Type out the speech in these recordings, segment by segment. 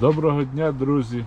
Доброго дня, друзі!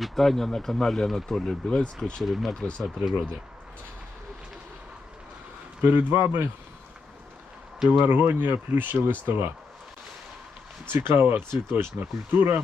Вітання на каналі Анатолія Білецького Чарівна краса природи. Перед вами пеларгонія плюща листова. Цікава цвіточна культура,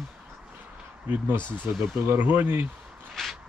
відноситься до пеларгоній.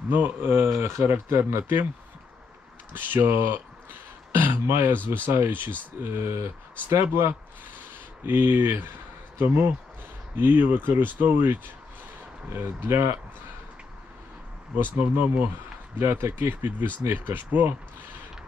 Ну, е, характерна тим, що має звисаючі е, стебла, і тому її використовують для в основному для таких підвісних кашпо.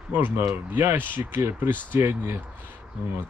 Можна в ящики пристінні. От.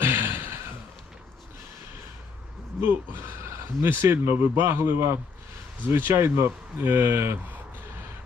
Ну, не сильно вибаглива. Звичайно, е,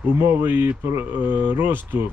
умови її е, росту,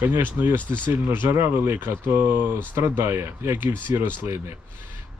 звісно, якщо сильно жара велика, то страдає, як і всі рослини.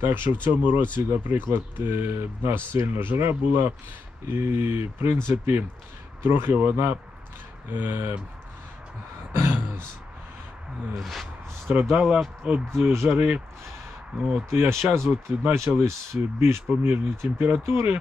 Так що в цьому році, наприклад, е, в нас сильно жара була, і в принципі трохи вона е, е, страдала від жари. От, а зараз от почались більш помірні температури,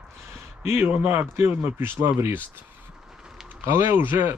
і вона активно пішла в ріст. Але вже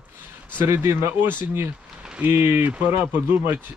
середина осені, і пора подумати,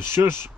що ж,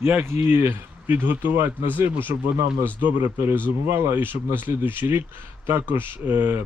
як її підготувати на зиму, щоб вона в нас добре перезимувала і щоб на слідуючий рік також е,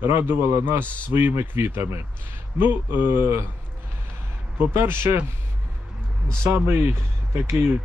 радувала нас своїми квітами. Ну, е, по-перше, самий такий е,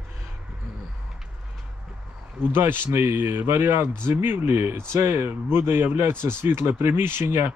удачний варіант зимівлі це буде являтися світле приміщення,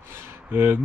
е,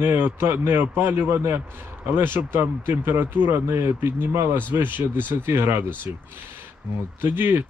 не, опалюване, але щоб там температура не піднімалась вище 10 градусів. Тоді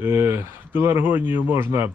е, пеларгонію можна е,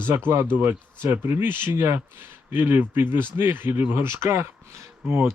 закладувати це приміщення ілі в підвісних, ілі в горшках. От.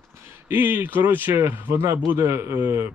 І, коротше, вона буде е,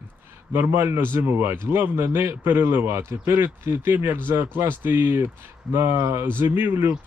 нормально зимувати. Головне не переливати. Перед тим, як закласти її на зимівлю,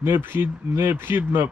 необхід, необхідно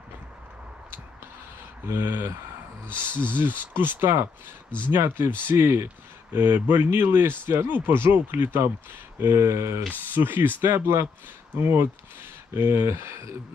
е, з, з- куста зняти всі больні листя, ну, пожовклі там, е, сухі стебла. От. Е,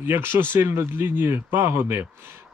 якщо сильно длінні пагони,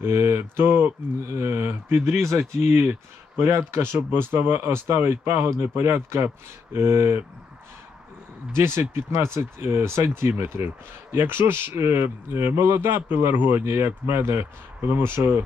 е, то е, підрізати її порядка, щоб оставити пагони порядка е, 10-15 е, сантиметрів. Якщо ж е, е, молода пеларгонія, як в мене, тому що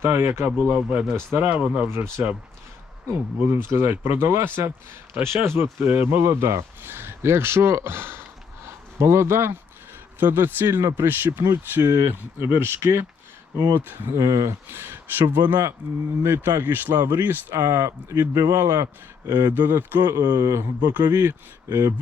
та, яка була в мене стара, вона вже вся, ну, будемо сказати, продалася. А зараз от е, молода. Якщо молода, то доцільно прищипнути е, вершки, от, е, щоб вона не так йшла в ріст, а відбивала додатково е, бокові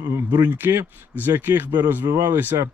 бруньки, з яких би розвивалися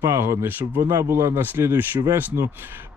пагони, щоб вона була на слідущу весну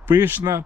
пишна,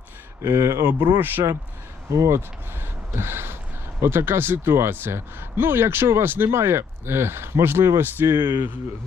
обросша. От. Отака ситуація. Ну, якщо у вас немає е, можливості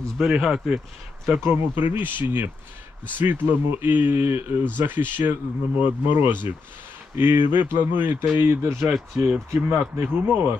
зберігати в такому приміщенні світлому і е, захищеному від морозів, і ви плануєте її держати е, в кімнатних умовах,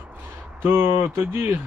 то тоді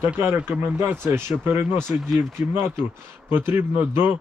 така рекомендація, що переносити її в кімнату потрібно до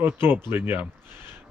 отоплення.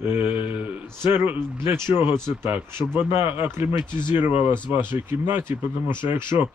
Е, Це для чого це так? Щоб вона акліматизувалась в вашій кімнаті, тому що якщо,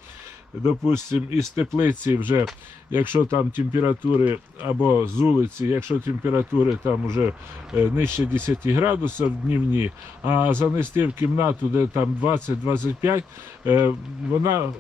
допустимо, із теплиці вже, якщо там температури або з вулиці, якщо температури там вже е, нижче 10 градусів днівні, а занести в кімнату, де там 20-25, е, вона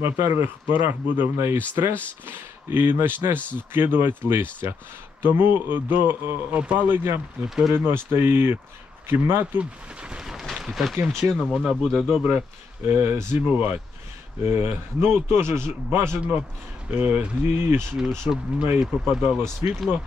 на перших порах буде в неї стрес і почне скидувати листя. Тому е, до е, опалення переносите її в кімнату, і таким чином вона буде добре е, зимувати. Ну, теж бажано її, щоб в неї попадало світло,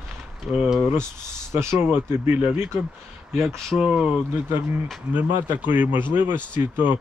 розташовувати біля вікон. Якщо не так, нема такої можливості, то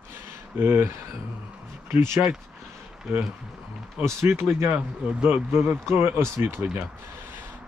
е, включать е, освітлення, додаткове освітлення.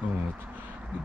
От.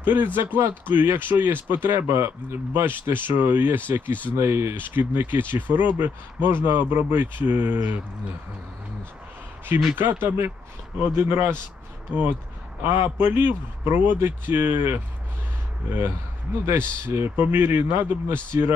Перед закладкою, якщо є потреба, бачите, що є якісь у неї шкідники чи хвороби, можна обробити е, хімікатами один раз. От. А полів проводить е, е, ну, десь по мірі надобності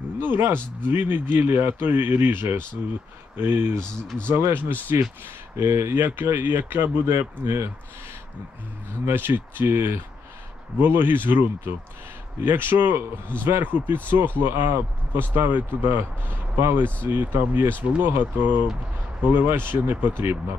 ну, раз в дві неділі, а то й ріже. В залежності, яка, яка буде значить, е, вологість ґрунту. Якщо зверху підсохло, а поставити туди палець і там є волога, то поливати ще не потрібно.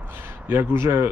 Як вже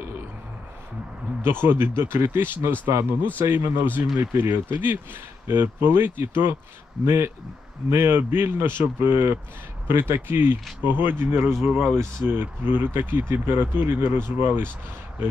доходить до критичного стану, ну це іменно в зимний період. Тоді е, полить і то не, не обільно, щоб е, при такій погоді не розвивались, е, при такій температурі не розвивались е,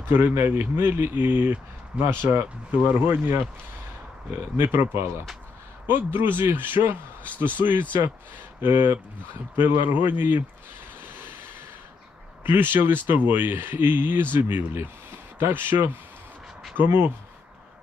кореневі гнилі і наша пеларгонія е, не пропала. От, друзі, що стосується е, пеларгонії плюща листової і її зимівлі. Так що, кому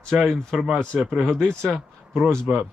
ця інформація пригодиться, просьба, е,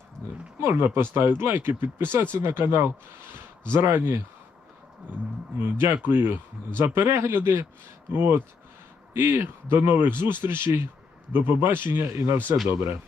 можна поставити лайк і підписатися на канал. Зарані дякую за перегляди. От. І до нових зустрічей, до побачення і на все добре.